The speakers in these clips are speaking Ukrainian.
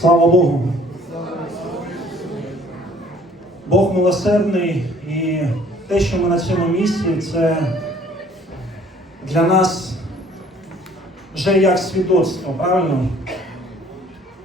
Слава Богу. Бог милосердний і те, що ми на цьому місці, це для нас вже як свідоцтво, правильно?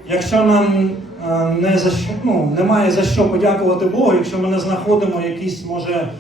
Якщо нам е, не за що, ну, немає за що подякувати Богу, якщо ми не знаходимо якісь, може, е,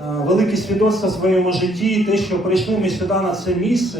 великі свідоцтва в своєму житті, те, що прийшли ми сюди на це місце,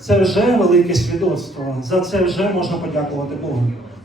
це вже велике свідоцтво. За це вже можна подякувати Богу.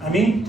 Амінь.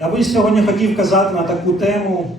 Я би сьогодні хотів казати на таку тему,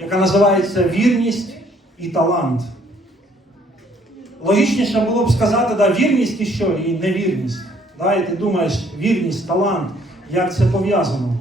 яка називається вірність і талант. Логічніше було б сказати, да, вірність і що, і невірність. Да, і ти думаєш, вірність, талант, як це пов'язано.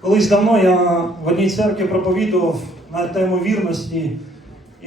Колись давно я в одній церкві проповідував на тему вірності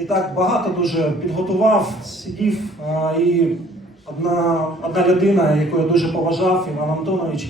і так багато дуже підготував, сидів, а, і одна, одна людина, яку я дуже поважав, Іван Антонович,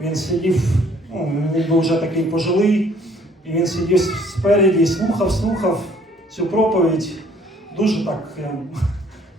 він сидів, ну, він був вже такий пожилий, і він сидів спереді, слухав, слухав цю проповідь. Дуже так я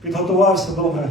підготувався добре.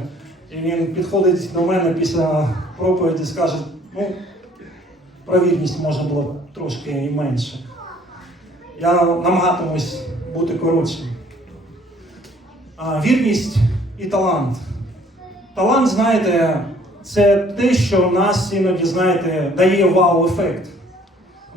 І він підходить до мене після проповіді скаже, ну, про вірність можна було трошки і менше. Я намагатимусь бути коротшим. А, вірність і талант. Талант, знаєте, це те, що нас іноді, знаєте, дає вау-ефект.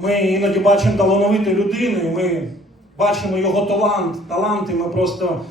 Ми іноді бачимо талановиту людину, ми бачимо його талант, талант, і ми просто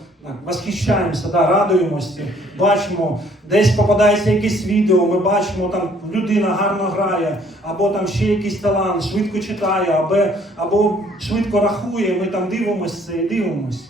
восхищаємося, да, радуємося, бачимо, десь попадається якесь відео, ми бачимо, там людина гарно грає, або там ще якийсь талант, швидко читає, або, або швидко рахує, ми там дивимося і дивимося.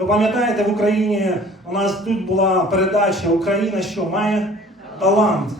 Ви пам'ятаєте, в Україні у нас тут була передача Україна, що має талант.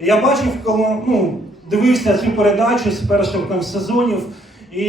І я бачив, коли ну, дивився цю передачу з перших там сезонів, і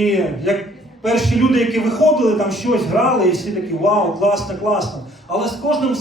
як перші люди, які виходили, там щось грали, і всі такі вау, класно, класно. Але з кожним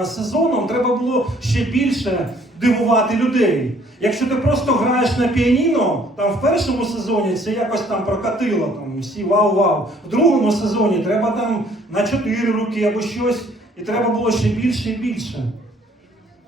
е, сезоном треба було ще більше дивувати людей. Якщо ти просто граєш на піаніно, там в першому сезоні це якось там прокатило, там всі вау-вау. В другому сезоні треба там на чотири руки або щось, і треба було ще більше і більше.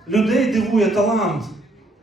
Людей дивує талант.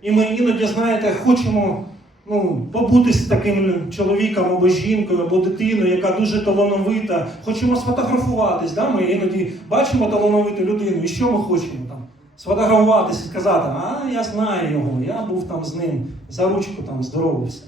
І ми іноді, знаєте, хочемо ну, побути з таким чоловіком або жінкою, або дитиною, яка дуже талановита. Хочемо сфотографуватись. Да? Ми іноді бачимо талановиту людину, і що ми хочемо там? Сфотографуватись і сказати, а я знаю його, я був там з ним, за ручку там здоровався.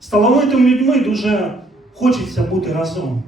З талановитими людьми дуже хочеться бути разом.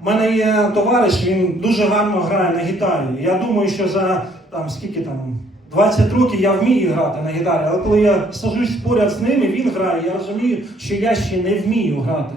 У мене є товариш, він дуже гарно грає на гітарі. Я думаю, що за там скільки там 20 років я вмію грати на гітарі, але коли я сажусь поряд з ним і він грає, я розумію, що я ще не вмію грати.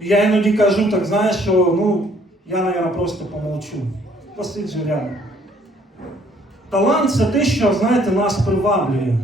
І я іноді кажу, так знаєш, що ну, я, мабуть, просто помолчу. Посиджу рядом. Талант це те, що, знаєте, нас приваблює.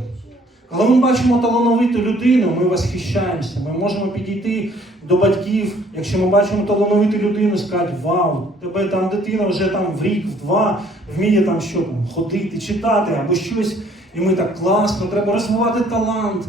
Коли ми бачимо талановиту людину, ми восхищаємося. Ми можемо підійти до батьків, якщо ми бачимо талановиту людину, сказати, вау, тебе там дитина вже там в рік, в два вміє там що ходити, читати або щось. І ми так класно, треба розвивати талант.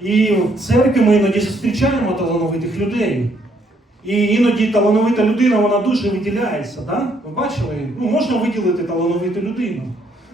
І в церкві ми іноді зустрічаємо талановитих людей. І іноді талановита людина вона дуже виділяється. Да? Ви бачили? Ну, можна виділити талановиту людину.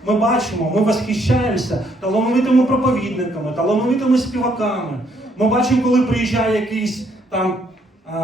Ми бачимо, ми восхищаємося талановитими проповідниками, талановитими співаками. Ми бачимо, коли приїжджає якийсь там а,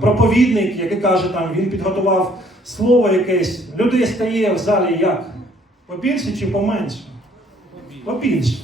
проповідник, який каже, там він підготував слово якесь, людей стає в залі як? Побільше чи поменше? Побільше.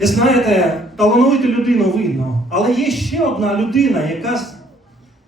І знаєте, талановиту людину видно, але є ще одна людина, яка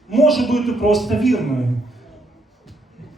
може бути просто вірною.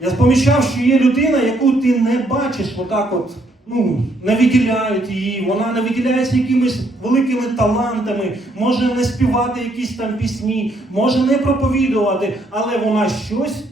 Я помічав, що є людина, яку ти не бачиш отак от, ну, не виділяють її, вона не виділяється якимись великими талантами, може не співати якісь там пісні, може не проповідувати, але вона щось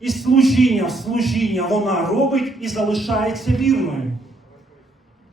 із служіння служіння вона робить і залишається вірною.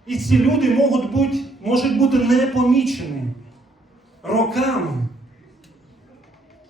І ці люди можуть бути, можуть бути непомічені роками.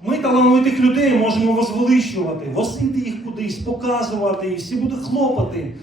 Ми талановитих людей можемо возвеличувати, возити їх кудись, показувати, і всі будуть хлопати.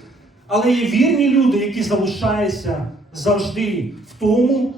Але є вірні люди, які залишаються завжди в тому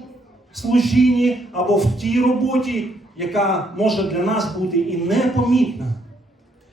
служінні або в тій роботі, яка може для нас бути і непомітна.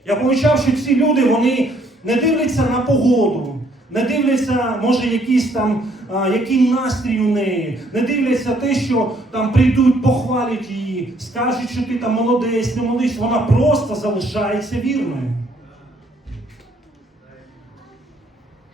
Я помічав, що ці люди вони не дивляться на погоду, Не дивляться, може, якийсь там, а, який настрій у неї, не дивляться те, що там прийдуть, похвалять її, скажуть, що ти там молодець, не молодець. Вона просто залишається вірною.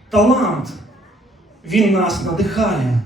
Талант, він нас надихає.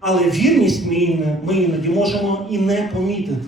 Але вірність ми, іноді можемо і не помітити.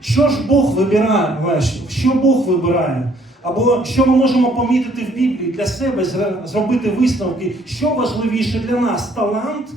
Що ж Бог вибирає, що Бог вибирає? Або що ми можемо помітити в Біблії для себе, зробити висновки, що важливіше для нас талант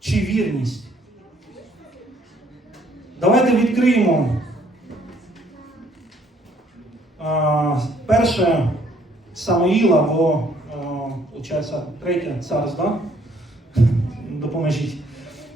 чи вірність? Давайте відкриємо а, перше Самоїла або, третє царство. Допоможіть.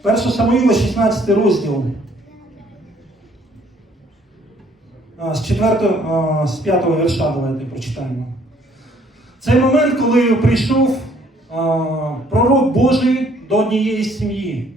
Перше Самоїла, 16 розділ. А, З 4, а, з 5 вірша давайте прочитаємо. Цей момент, коли прийшов пророк Божий до однієї сім'ї.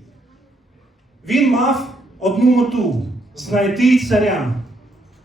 Він мав одну мету знайти царя.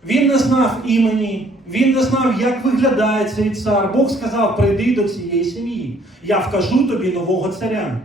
Він не знав імені, він не знав, як виглядає цей цар. Бог сказав: прийди до цієї сім'ї. Я вкажу тобі нового царя,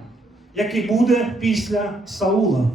який буде після Саула.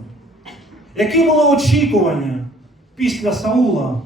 Які були очікування після Саула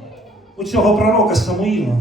у цього пророка Самуїла?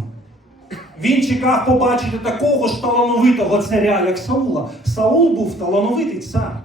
Він чекав побачити такого ж талановитого царя, як Саула. Саул був талановитий цар.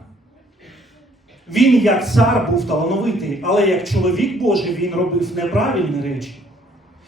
Він як цар був талановитий, але як чоловік Божий він робив неправильні речі.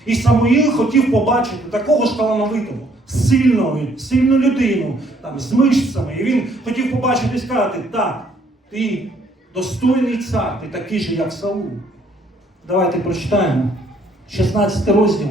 І Самуїл хотів побачити такого ж талановитого, сильного, сильну людину, там, з мишцями. І він хотів побачити і сказати, так, ти достойний цар, ти такий же, як Саул. Давайте прочитаємо. 16 розділ.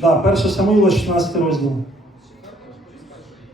Да, 1 Самуїла, 16 розділ.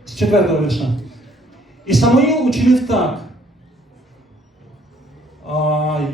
З 4 вірша. І Самуїл учинив так,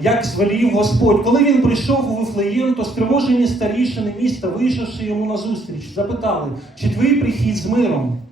як звелів Господь. Коли він прийшов у Вифлеєм, то стривожені старішини міста, вийшовши йому назустріч, запитали, чи твій прихід з миром?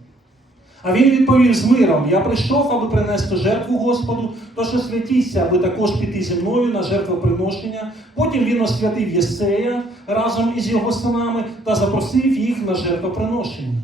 А він відповів з миром: Я прийшов, аби принести жертву Господу, тож освятіться, аби також піти зі мною на жертвоприношення. Потім він освятив Єсея разом із його синами та запросив їх на жертвоприношення.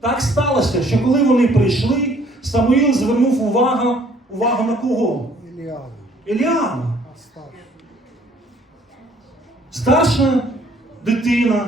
Так сталося, що коли вони прийшли, Самуїл звернув увагу, увагу на кого? А старший. Старша дитина,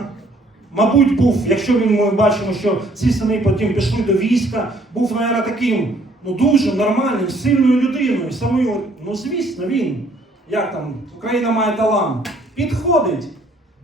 мабуть, був, якщо він, ми бачимо, що ці сини потім пішли до війська, був, мабуть, таким ну, дуже нормальним, сильною людиною. Самуїл, ну звісно, він, як там, Україна має талант, підходить,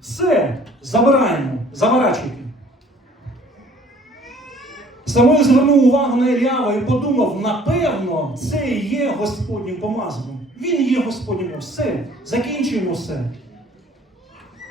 все, забираємо, заворачуйте. Самуїл звернув увагу на Іліава і подумав, напевно, це і є Господнім помазаним. Він є Господнім. Все, закінчуємо все.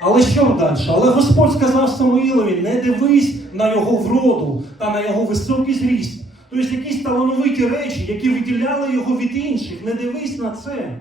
Але що далі? Але Господь сказав Самуїлові, не дивись на його вроду та на його високий зріст. Тобто якісь талановиті речі, які виділяли його від інших, не дивись на це.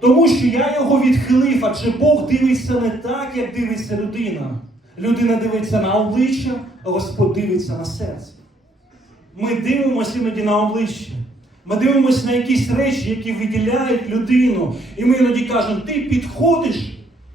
Тому що я його відхилив, адже Бог дивиться не так, як дивиться людина. Людина дивиться на обличчя, а Господь дивиться на серце. Ми дивимося іноді на обличчя. Ми дивимося на якісь речі, які виділяють людину. І ми іноді кажемо, ти підходиш,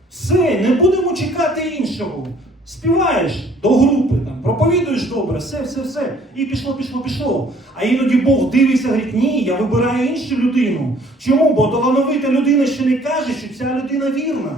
все, не будемо чекати іншого. Співаєш до групи, там, проповідуєш добре, все, все, все. І пішло, пішло, пішло. А іноді Бог дивиться, говорить, ні, я вибираю іншу людину. Чому? Бо талановита людина ще не каже, що ця людина вірна.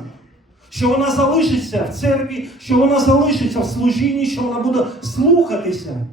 Що вона залишиться в церкві, що вона залишиться в служінні, що вона буде слухатися.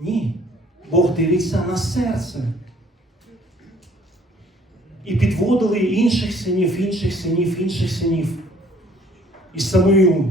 Ні. Бог дивиться на серце. І підводили інших синів, інших синів, інших синів. І Самуїл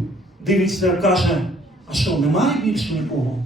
дивиться, каже, а що, немає більше нікого?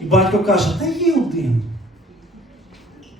І батько каже, та є один.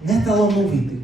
Не талановитий.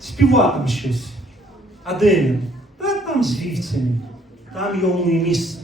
Співа там щось. А де він? Та там з вівцями. Там йому і місце.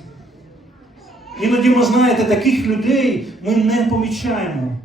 Іноді ми знаєте, таких людей ми не помічаємо.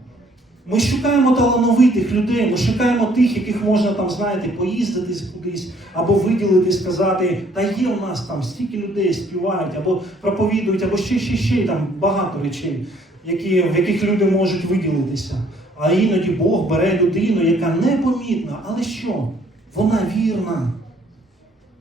Ми шукаємо талановитих людей, ми шукаємо тих, яких можна там, знаєте, поїздити кудись, або виділити, сказати, та є у нас там стільки людей співають, або проповідують, або ще, ще, ще там багато речей, які, в яких люди можуть виділитися. А іноді Бог бере людину, яка непомітна, але що? Вона вірна.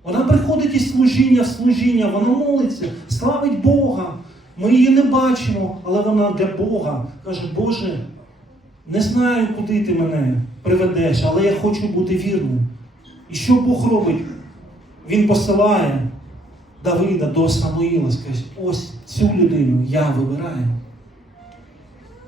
Вона приходить із служіння служіння, вона молиться, славить Бога. Ми її не бачимо, але вона для Бога каже, Боже, не знаю, куди ти мене приведеш, але я хочу бути вірним. І що Бог робить? Він посилає Давида до Самуїла, скаже, ось цю людину я вибираю.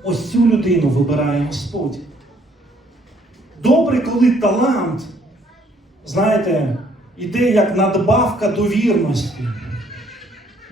Ось цю людину вибирає Господь. Добре, коли талант, знаєте, іде як надбавка до вірності.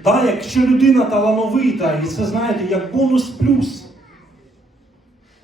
Да, якщо людина талановита, і це знаєте, як бонус плюс,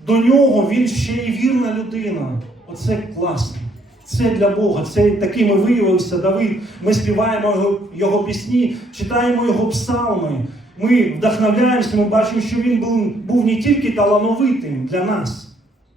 до нього він ще й вірна людина. Оце класно. Це для Бога. Це такими виявився Давид. Ми співаємо його, його пісні, читаємо його псалми. Ми вдохновляємося, ми бачимо, що він був, був не тільки талановитим для нас,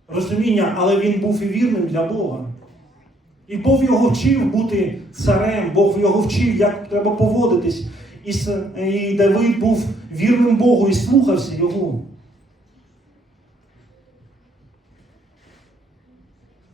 розуміння, але він був і вірним для Бога. І Бог його вчив бути царем, Бог його вчив, як треба поводитись. І, і Давид був вірним Богу і слухався його.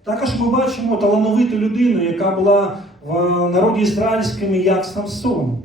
Також ми бачимо талановиту людину, яка була в народі ізраїльському, як Самсон.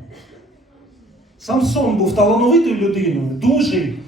Самсон був талановитою людиною, дужий.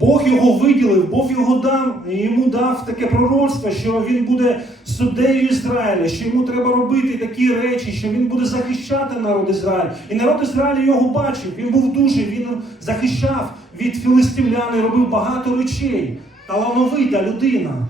Бог його виділив, Бог його дав, йому дав таке пророцтво, що він буде суддею Ізраїля, що йому треба робити такі речі, що він буде захищати народ Ізраїля. І народ Ізраїля його бачив, він був дужий, він захищав від філистимлян і робив багато речей. Талановита людина.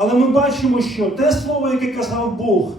Але ми бачимо, що те слово, яке казав Бог,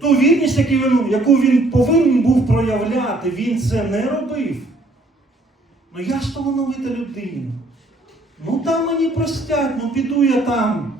ту вірність, яку він, повинен був проявляти, він це не робив. Ну я ж талановита людина. Ну там мені простять, ну піду я там.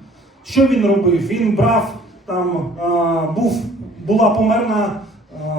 Що він робив? Він брав там, а, був, була померна, а,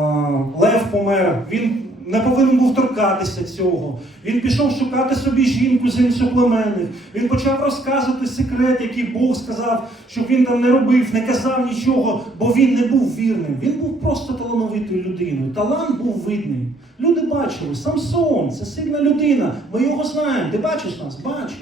лев помер. Він не повинен був торкатися цього. Він пішов шукати собі жінку з іншоплеменних. Він почав розказувати секрет, який Бог сказав, щоб він там не робив, не казав нічого, бо він не був вірним. Він був просто талановитою людиною. Талант був видний. Люди бачили, Самсон, це сильна людина. Ми його знаємо. Ти бачиш нас? Бачу.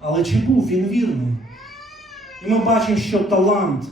Але чи був він вірним? І ми бачимо, що талант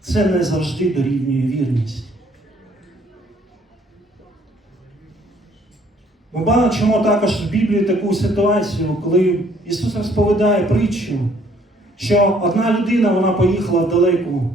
це не завжди дорівнює вірність. Ми бачимо також в Біблії таку ситуацію, коли Ісус розповідає притчу, що одна людина вона поїхала в далеку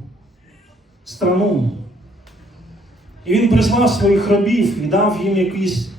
страну. І він призвав своїх рабів і дав їм якісь,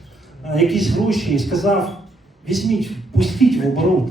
е, якісь гроші і сказав: візьміть, пустіть в оборот.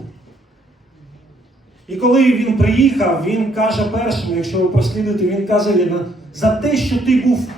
І коли він приїхав, він каже першому, якщо ви прослідуєте, він каже за те, що ти був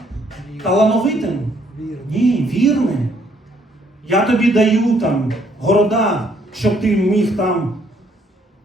талановитим, ні, вірним. Я тобі даю там города, щоб ти міг там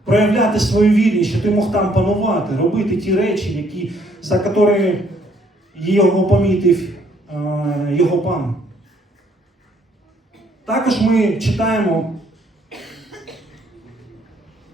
проявляти свою вірність, щоб ти мог там панувати, робити ті речі, які, за які його помітив е, його пан. Також ми читаємо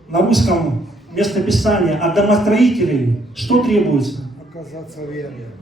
на русском местописание от домостроителей, что требуется? Оказаться верным.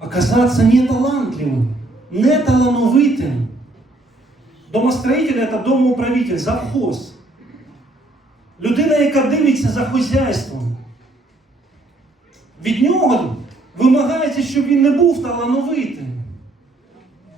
Оказаться неталантливым, неталановитым. Домостроїтель – це домоуправитель, завхоз. Людина, яка дивиться за хозяйством. Від нього вимагається, щоб він не був талановитим.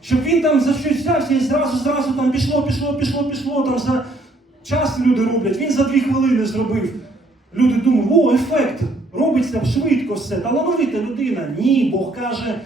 Щоб він там за щось взявся і зразу, зразу там пішло, пішло, пішло, пішло. Там за час люди роблять. Він за дві хвилини зробив. Люди думають, о, ефект, робиться швидко все. Талановита людина. Ні, Бог каже,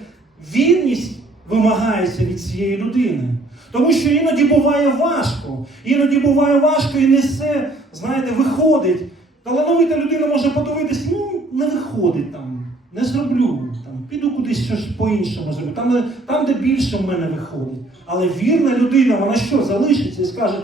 вірність вимагається від цієї людини. Тому що іноді буває важко. Іноді буває важко і не все, знаєте, виходить. Талановита людина може подивитись, ну, не виходить там, не зроблю. Там, піду кудись щось по-іншому зроблю. Там, там, де більше в мене виходить. Але вірна людина, вона що, залишиться і скаже,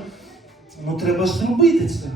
ну треба зробити це.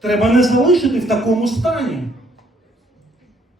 Треба не залишити в такому стані.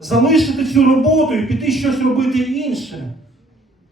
Залишити цю роботу і піти щось робити інше.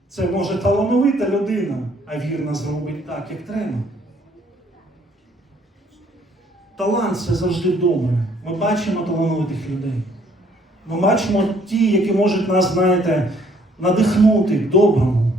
Це може талановита людина, а вірна зробить так, як треба. Талант це завжди добре. Ми бачимо талановитих людей. Ми бачимо ті, які можуть нас, знаєте, надихнути доброму.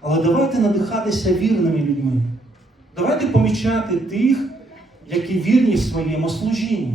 Але давайте надихатися вірними людьми. Давайте помічати тих, які вірні в своєму служінні.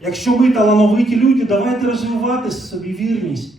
Якщо ви талановиті люди, давайте розвивати собі вірність.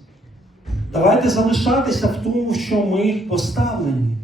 Давайте залишатися в тому, що ми поставлені.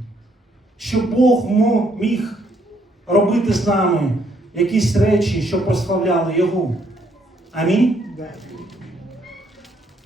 Щоб Бог міг робити з нами якісь речі, що прославляли Його. Амінь.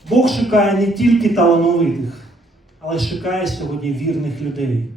Бог шукає не тільки талановитих, але шукає сьогодні вірних людей.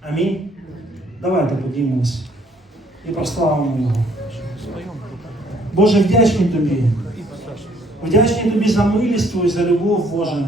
Амінь. Давайте подімемось і прославимо Його. Боже, вдячний тобі. Вдячний тобі за милість Твою, за любов, Боже.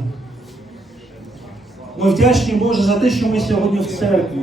Ми вдячні, Боже, за те, що ми сьогодні в церкві.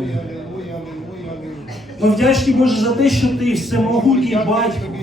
Ми вдячні, Боже, за те, що ти всемогутній батько,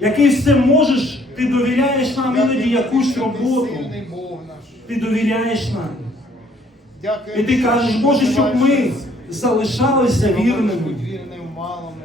який все можеш, ти довіряєш нам іноді якусь роботу. Ти довіряєш нам. І ти кажеш, Боже, щоб ми залишалися вірними.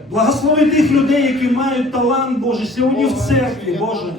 Благослови тих людей, які мають талант, Боже, сьогодні в церкві, Боже.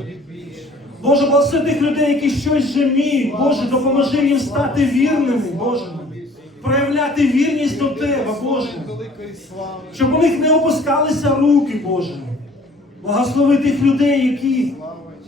Боже, благослови тих людей, які щось вже вміють, Боже, допоможи їм стати вірними, Боже. Проявляти вірність до Тебе, Боже. Щоб у них не опускалися руки, Боже. Благослови тих людей, які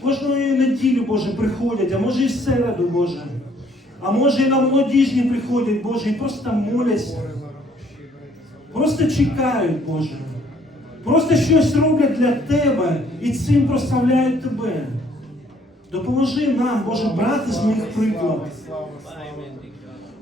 кожної неділі, Боже, приходять, а може і в середу, Боже. А може і на молодіжні приходять, Боже, і просто моляться. Просто чекають, Боже. Просто щось роблять для Тебе і цим прославляють Тебе. Допоможи нам, Боже, брати з них приклад.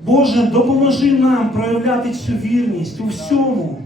Боже, допоможи нам проявляти цю вірність у всьому,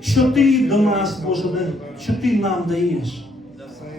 що Ти до нас, Боже, що Ти нам даєш.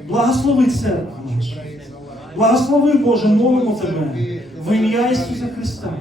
Благослови церкву нашу. Благослови, Боже, молимо Тебе в ім'я Ісуса Христа.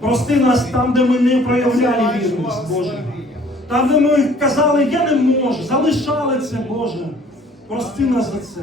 Прости нас там, де ми не проявляли вірність, Боже. Там, де ми казали, я не можу, залишали це, Боже. Прости нас за це.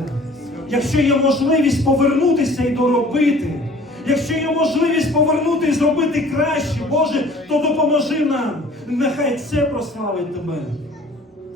Якщо є можливість повернутися і доробити, якщо є можливість повернути і зробити краще, Боже, то допоможи нам. Нехай це прославить Тебе.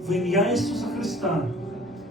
В ім'я Ісуса Христа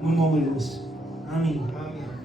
ми молились. Амінь.